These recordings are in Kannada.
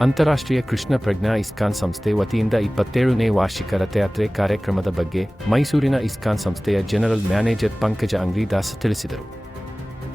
ಅಂತಾರಾಷ್ಟ್ರೀಯ ಕೃಷ್ಣ ಪ್ರಜ್ಞಾ ಇಸ್ಕಾನ್ ಸಂಸ್ಥೆ ವತಿಯಿಂದ ಇಪ್ಪತ್ತೇಳನೇ ವಾರ್ಷಿಕ ರಥಯಾತ್ರೆ ಕಾರ್ಯಕ್ರಮದ ಬಗ್ಗೆ ಮೈಸೂರಿನ ಇಸ್ಕಾನ್ ಸಂಸ್ಥೆಯ ಜನರಲ್ ಮ್ಯಾನೇಜರ್ ಪಂಕಜ ಅಂಗ್ರಿದಾಸ್ ತಿಳಿಸಿದರು.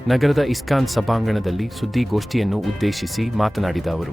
ನಗರದ ಇಸ್ಕಾನ್ ಸಭಾಂಗಣದಲ್ಲಿ ಸುದ್ದಿಗೋಷ್ಠಿಯನ್ನು ಉದ್ದೇಶಿಸಿ ಮಾತನಾಡಿದ ಅವರು,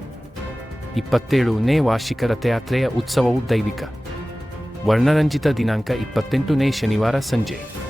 ಇಪ್ಪತ್ತೇಳನೇ ವಾರ್ಷಿಕ ರಥಯಾತ್ರೆಯ ಉತ್ಸವವು ದೈವಿಕ. ವರ್ಣರಂಜಿತ ದಿನಾಂಕ ಇಪ್ಪತ್ತೆಂಟನೇ ಶನಿವಾರ ಸಂಜೆ.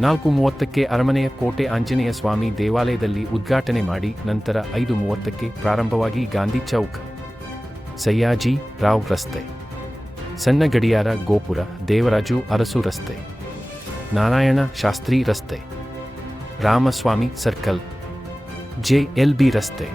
ನಾಲ್ಕು ಮೂವತ್ತಕ್ಕೆ ಅರಮನೆಯ ಕೋಟೆ ಆಂಜನೇಯ ಸ್ವಾಮಿ ದೇವಾಲಯದಲ್ಲಿ ಉದ್ಘಾಟನೆ ಮಾಡಿ ನಂತರ ಐದು ಮೂವತ್ತಕ್ಕೆ ಪ್ರಾರಂಭವಾಗಿ ಗಾಂಧಿ ಚೌಕ್. ಸಯ್ಯಾಜಿ ರಾವ್ ರಸ್ತೆ. ಸಣ್ಣ ಗಡಿಯಾರ ಗೋಪುರ, ದೇವರಾಜು ಅರಸು ರಸ್ತೆ. ನಾರಾಯಣ ಶಾಸ್ತ್ರಿ ರಸ್ತೆ. ರಾಮಸ್ವಾಮಿ ಸರ್ಕಲ್. ಜೆಎಲ್ಬಿ ರಸ್ತೆ.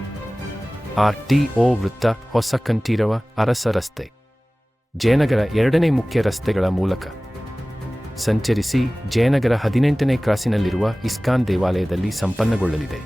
ಆರ್ ಟಿ ಒ ವೃತ್ತ ಹೊಸ ಕಂಠೀರವ ಅರಸ ರಸ್ತೆ. ಜಯನಗರ ಎರಡನೇ ಮುಖ್ಯ ರಸ್ತೆಗಳ ಮೂಲಕ. ಸಂಚರಿಸಿ ಜಯನಗರ ಹದಿನೆಂಟನೇ ಕ್ರಾಸಿನಲ್ಲಿರುವ ಇಸ್ಕಾನ್ ದೇವಾಲಯದಲ್ಲಿ ಸಂಪನ್ನಗೊಳ್ಳಲಿದೆ.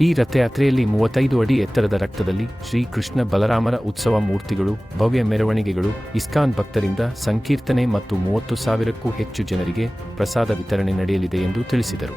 ಈ ರಥಯಾತ್ರೆಯಲ್ಲಿ ಮೂವತ್ತೈದು ಅಡಿ ಎತ್ತರದ ರಕ್ತದಲ್ಲಿ ಶ್ರೀ ಕೃಷ್ಣ ಬಲರಾಮರ ಉತ್ಸವ ಮೂರ್ತಿಗಳು, ಭವ್ಯ ಮೆರವಣಿಗೆಗಳು, ಇಸ್ಕಾನ್ ಭಕ್ತರಿಂದ ಸಂಕೀರ್ತನೆ ಮತ್ತು ಮೂವತ್ತು ಸಾವಿರಕ್ಕೂ ಹೆಚ್ಚು ಜನರಿಗೆ ಪ್ರಸಾದ ವಿತರಣೆ ನಡೆಯಲಿದೆ ಎಂದು ತಿಳಿಸಿದರು.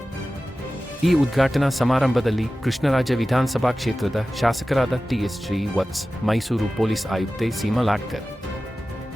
ಈ ಉದ್ಘಾಟನಾ ಸಮಾರಂಭದಲ್ಲಿ ಕೃಷ್ಣರಾಜ ವಿಧಾನಸಭಾ ಕ್ಷೇತ್ರದ ಶಾಸಕರಾದ ಟಿಎಸ್ ಶ್ರೀ ವತ್ಸ್ ಮೈಸೂರು ಪೊಲೀಸ್ ಆಯುಕ್ತೆ ಸೀಮಾ ಲಾಟ್ಕರ್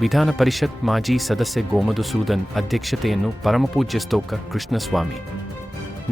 ವಿಧಾನ ಪರಿಷತ್ ಮಾಜಿ ಸದಸ್ಯ ಗೋಮಧುಸೂದನ್ ಅಧ್ಯಕ್ಷತೆಯನ್ನು ಪರಮಪೂಜ್ಯ ಸ್ತೋಕ ಕೃಷ್ಣಸ್ವಾಮಿ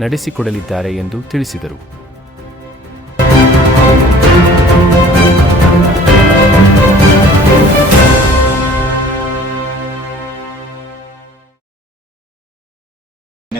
ನಡೆಸಿಕೊಡಲಿದ್ದಾರೆ ಎಂದು ತಿಳಿಸಿದರು.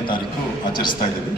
ತಾರೀಕು ಆಚರಿಸ್ತಾ ಇದ್ದೀವಿ.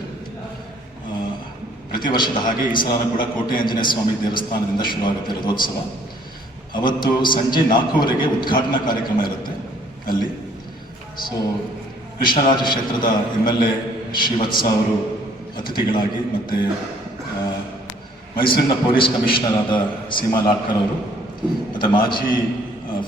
ಪ್ರತಿ ವರ್ಷದ ಹಾಗೆ ಈ ಸಲ ಕೂಡ ಕೋಟೆ ಆಂಜನೇಯ ಸ್ವಾಮಿ ದೇವಸ್ಥಾನದಿಂದ ಶುರುವಾಗುತ್ತೆ ರಥೋತ್ಸವ. ಅವತ್ತು ಸಂಜೆ ನಾಲ್ಕುವರೆಗೆ ಉದ್ಘಾಟನಾ ಕಾರ್ಯಕ್ರಮ ಇರುತ್ತೆ ಅಲ್ಲಿ. ಸೊ ಕೃಷ್ಣರಾಜ ಕ್ಷೇತ್ರದ ಎಂ ಎಲ್ ಎ ಶ್ರೀವತ್ಸ ಅವರು ಅತಿಥಿಗಳಾಗಿ ಮತ್ತು ಮೈಸೂರಿನ ಪೊಲೀಸ್ ಕಮಿಷನರ್ ಆದ ಸೀಮಾ ಲಾಟ್ಕರ್ ಅವರು ಮತ್ತು ಮಾಜಿ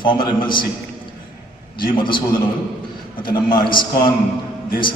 former M L C G Madhusudan ಅವರು ಮತ್ತು ನಮ್ಮ ಇಸ್ಕಾನ್ ದೇಶ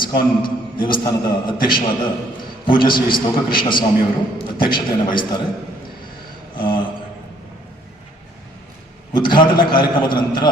ಇಸ್ಕಾನ್ ದೇವಸ್ಥಾನದ ಅಧ್ಯಕ್ಷರಾದ ಪೂಜ್ಯ ಶ್ರೀ ಸ್ತೋಕಕೃಷ್ಣ ಸ್ವಾಮಿ ಅವರು ಅಧ್ಯಕ್ಷತೆಯನ್ನು ವಹಿಸ್ತಾರೆ. ಉದ್ಘಾಟನಾ ಕಾರ್ಯಕ್ರಮದ ನಂತರ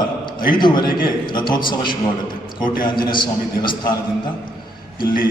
ಐದುವರೆಗೆ ರಥೋತ್ಸವ ಶುರುವಾಗುತ್ತೆ. ಕೋಟೆ ಆಂಜನೇಯ ಸ್ವಾಮಿ ದೇವಸ್ಥಾನದಿಂದ ಇಲ್ಲಿ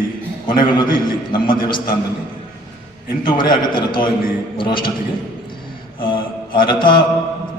ಕೊನೆಗೊಳ್ಳೋದು ಇಲ್ಲಿ ನಮ್ಮ ದೇವಸ್ಥಾನದಲ್ಲಿ. ಎಂಟೂವರೆ ಆಗುತ್ತೆ ರಥ ಇಲ್ಲಿ ಬರುವಷ್ಟೊತ್ತಿಗೆ ಆ, ರಥ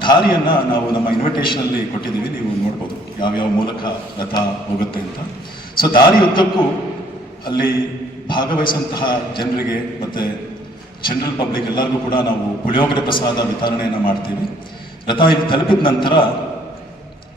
ದಾರಿಯನ್ನ ನಾವು ನಮ್ಮ ಇನ್ವಿಟೇಷನ್ ಅಲ್ಲಿ ಕೊಟ್ಟಿದ್ದೀವಿ ನೀವು ನೋಡ್ಬೋದು ಯಾವ್ಯಾವ ಮೂಲಕ ರಥ ಹೋಗುತ್ತೆ ಅಂತ. ಸೊ ದಾರಿ ಉದ್ದಕ್ಕೂ ಅಲ್ಲಿ ಭಾಗವಹಿಸುವಂತಹ ಜನರಿಗೆ ಮತ್ತೆ ಜನರಲ್ ಪಬ್ಲಿಕ್ ಎಲ್ಲರಿಗೂ ಕೂಡ ನಾವು ಪುಳಿಯೋಗರೆ ಪ್ರಸಾದ ವಿತರಣೆಯನ್ನು ಮಾಡ್ತೀವಿ. ರಥ ಇಲ್ಲಿ ತಲುಪಿದ ನಂತರ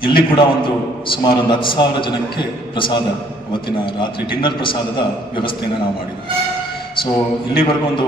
ಇಲ್ಲಿ ಕೂಡ ಒಂದು ಸುಮಾರು ಒಂದು ಹತ್ತು ಸಾವಿರ ಜನಕ್ಕೆ ಪ್ರಸಾದ ಅವತ್ತಿನ ರಾತ್ರಿ ಡಿನ್ನರ್ ಪ್ರಸಾದದ ವ್ಯವಸ್ಥೆಯನ್ನು ನಾವು ಮಾಡಿದ್ವಿ. ಸೊ ಇಲ್ಲಿವರೆಗೂ ಒಂದು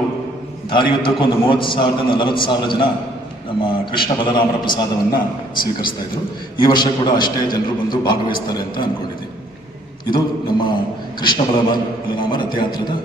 ದಾರಿಯುದ್ದಕ್ಕೂ ಒಂದು ಮೂವತ್ತು ಸಾವಿರದಿಂದ ನಲವತ್ತು ಸಾವಿರ ಜನ ನಮ್ಮ ಕೃಷ್ಣ ಬಲರಾಮರ ಪ್ರಸಾದವನ್ನು ಸ್ವೀಕರಿಸ್ತಾ ಇದ್ರು. ಈ ವರ್ಷ ಕೂಡ ಅಷ್ಟೇ ಜನರು ಬಂದು ಭಾಗವಹಿಸ್ತಾರೆ ಅಂತ ಅನ್ಕೊಂಡಿದ್ದೀವಿ ಇದು ನಮ್ಮ ಕೃಷ್ಣ ಬಲರಾಮ ಬಲರಾಮ ರಥಯಾತ್ರದ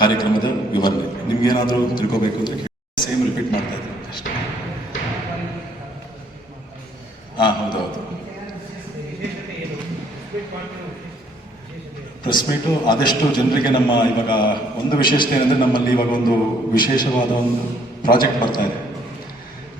ಕಾರ್ಯಕ್ರಮದ ವಿವರಣೆ. ನಿಮ್ಗೇನಾದರೂ ತಿಳ್ಕೋಬೇಕು ಅಂದರೆ ಸೇಮ್ ರಿಪೀಟ್ ಮಾಡ್ತಾ ಇದ್ದೀನಿ ಅಷ್ಟೇ. ಹಾಂ ಹೌದೌದು ಪ್ರೆಸ್ ಮೀಟು ಆದಷ್ಟು ಜನರಿಗೆ ನಮ್ಮ ಇವಾಗ ಒಂದು ವಿಶೇಷತೆ ಏನಂದರೆ ನಮ್ಮಲ್ಲಿ ಇವಾಗ ಒಂದು ವಿಶೇಷವಾದ ಒಂದು ಪ್ರಾಜೆಕ್ಟ್ ಬರ್ತಾ ಇದೆ.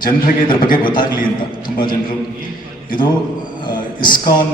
ಜನರಿಗೆ ಇದ್ರ ಬಗ್ಗೆ ಗೊತ್ತಾಗಲಿ ಅಂತ ತುಂಬ ಜನರು. ಇದು ಇಸ್ಕಾನ್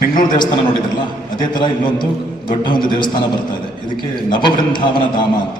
ಬೆಂಗಳೂರು ದೇವಸ್ಥಾನ ನೋಡಿದ್ರಲ್ಲ, ಅದೇ ಥರ ಇನ್ನೊಂದು ದೊಡ್ಡ ಒಂದು ದೇವಸ್ಥಾನ ಬರ್ತಾ ಇದೆ. ಇದಕ್ಕೆ ನವಬೃಂದಾವನ ಧಾಮ ಅಂತ.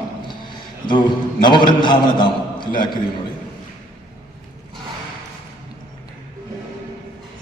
ಇದು ನವಬೃಂದಾವನ ಧಾಮ. ಇಲ್ಲೇ ಹಾಕಿದೀವಿ ನೋಡಿ.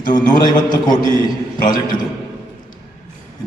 ಇದು ನೂರೈವತ್ತು ಕೋಟಿ ಪ್ರಾಜೆಕ್ಟ್ ಇದು.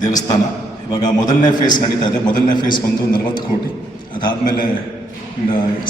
ದೇವಸ್ಥಾನ. ಇವಾಗ ಮೊದಲನೇ ಫೇಸ್ ನಡೀತಾ ಇದೆ. ಮೊದಲನೇ ಫೇಸ್ ಬಂದು ನಲವತ್ತು ಕೋಟಿ. ಅದಾದಮೇಲೆ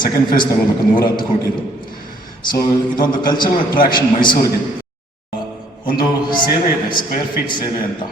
ಸೆಕೆಂಡ್ ಫೇಸ್ ತಗೋಬೇಕು. ನೂರ ಹತ್ತು ಕೋಟಿ ಇದು. ಸೊ ಇದೊಂದು ಕಲ್ಚರಲ್ ಅಟ್ರಾಕ್ಷನ್ ಮೈಸೂರಿಗೆ. ಒಂದು ಸೇವೆ ಇದೆ. ಸ್ಕ್ವೇರ್ ಫೀಟ್ ಸೇವೆ ಅಂತ.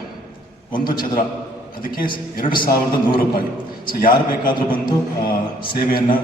ಒಂದು ಚದರ. ಅದಕ್ಕೆ ಎರಡು ಸಾವಿರದ ನೂರು ರೂಪಾಯಿ. ಸೊ ಯಾರು ಬೇಕಾದರೂ ಬಂದು ಸೇವೆಯನ್ನು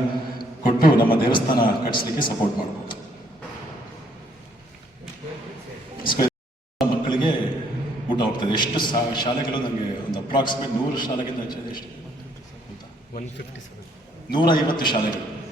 ಕೊಟ್ಟು ನಮ್ಮ ದೇವಸ್ಥಾನ ಕಟ್ಟಿಸ್ಲಿಕ್ಕೆ ಸಪೋರ್ಟ್ ಮಾಡ್ಬೋದು. ಮಕ್ಕಳಿಗೆ ಊಟ ಹೋಗ್ತದೆ. ಎಷ್ಟು ಸಾ- ಶಾಲೆಗಳು ನನಗೆ ಒಂದು ಅಪ್ರಾಕ್ಸಿಮೇಟ್ ನೂರು ಶಾಲೆಗಿಂತ ಹೆಚ್ಚಿದೆ. ಎಷ್ಟು? ಒನ್ ಫಿಫ್ಟಿ ಸೆವೆನ್ ನೂರ ಐವತ್ತು ಶಾಲೆಗಳು.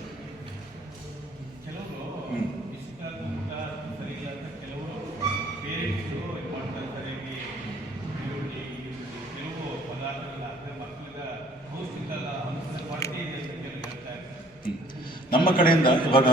ನಮ್ಮ ಕಡೆಯಿಂದ ಇವಾಗ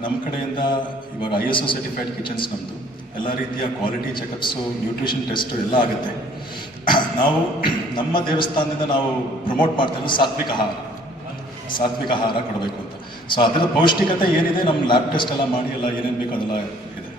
ನಮ್ಮ ಕಡೆಯಿಂದ ಇವಾಗ I S O certified kitchens ನಮ್ಮದು ಎಲ್ಲ ರೀತಿಯ ಕ್ವಾಲಿಟಿ ಚೆಕಪ್ಸು ನ್ಯೂಟ್ರಿಷನ್ ಟೆಸ್ಟು ಎಲ್ಲ ಆಗುತ್ತೆ. ನಾವು ನಮ್ಮ ದೇವಸ್ಥಾನದಿಂದ ನಾವು ಪ್ರಮೋಟ್ ಮಾಡ್ತಿರೋದು ಸಾತ್ವಿಕ ಆಹಾರ. ಸಾತ್ವಿಕ ಆಹಾರ ಕೊಡಬೇಕು ಅಂತ. ಸೊ ಅದರ ಪೌಷ್ಟಿಕತೆ ಏನಿದೆ ನಮ್ಮ ಲ್ಯಾಬ್ ಟೆಸ್ಟ್ ಎಲ್ಲ ಮಾಡಿ, ಎಲ್ಲ ಏನೇನು ಬೇಕೋ ಅದೆಲ್ಲ ಇದೆ.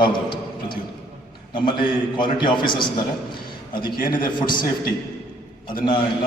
ಹೌದೌದು ಪ್ರತಿಯೊಂದು. ನಮ್ಮಲ್ಲಿ ಕ್ವಾಲಿಟಿ ಆಫೀಸರ್ಸ್ ಇದ್ದಾರೆ. ಅದಕ್ಕೆ ಏನಿದೆ ಫುಡ್ ಸೇಫ್ಟಿ ಅದನ್ನು ಎಲ್ಲ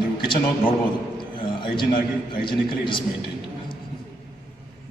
ನೀವು ಕಿಚನ್ ಹೋಗಿ ನೋಡ್ಬೋದು. ಹೈಜಿನ್ ಆಗಿ ಹೈಜಿನಿಕಲಿ ಇಟ್ ಇಸ್ ಮೇಂಟೈನ್ಡ್